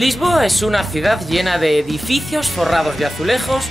Lisboa es una ciudad llena de edificios forrados de azulejos,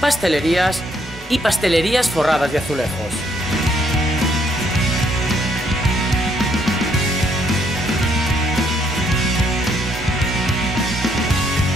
pastelerías y pastelerías forradas de azulejos.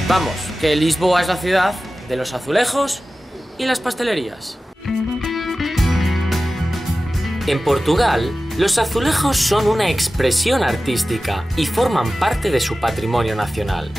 Vamos, que Lisboa es la ciudad de los azulejos y las pastelerías. En Portugal, los azulejos son una expresión artística y forman parte de su patrimonio nacional.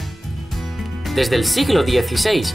Desde el siglo XVI,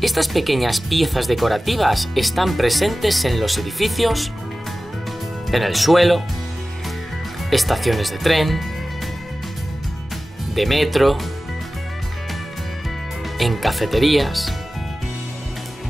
estas pequeñas piezas decorativas están presentes en los edificios, en el suelo, estaciones de tren, de metro, en cafeterías.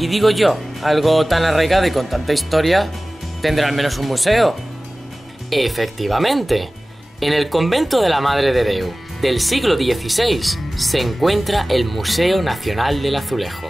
Y digo yo, algo tan arraigado y con tanta historia, tendrá al menos un museo. Efectivamente, en el convento de la Madre de Deu del siglo XVI se encuentra el Museo Nacional del Azulejo.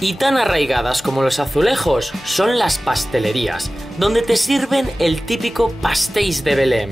Y tan arraigadas como los azulejos son las pastelerías, donde te sirven el típico pastéis de Belém.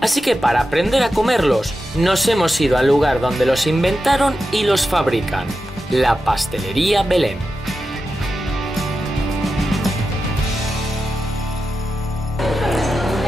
Así que para aprender a comerlos, nos hemos ido al lugar donde los inventaron y los fabrican, la pastelería Belém.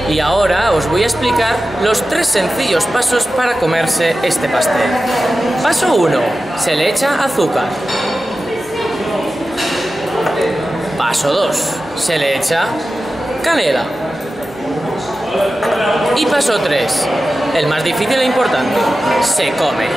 Y ahora os voy a explicar los tres sencillos pasos para comerse este pastel. Paso 1. Se le echa azúcar. Paso 2. Se le echa canela. Y paso 3. El más difícil e importante. Se come.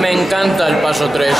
Me encanta el paso 3.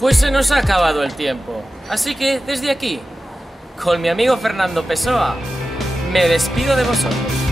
Pues se nos ha acabado el tiempo. Así que desde aquí, con mi amigo Fernando Pessoa, me despido de vosotros.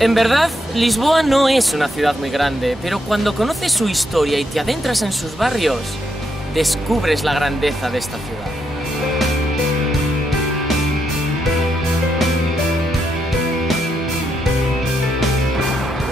En verdad, Lisboa no es una ciudad muy grande, pero cuando conoces su historia y te adentras en sus barrios, descubres la grandeza de esta ciudad.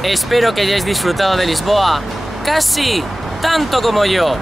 Espero que hayáis disfrutado de Lisboa, casi tanto como yo.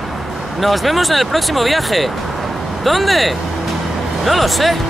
Nos vemos en el próximo viaje. ¿Dónde? No lo sé.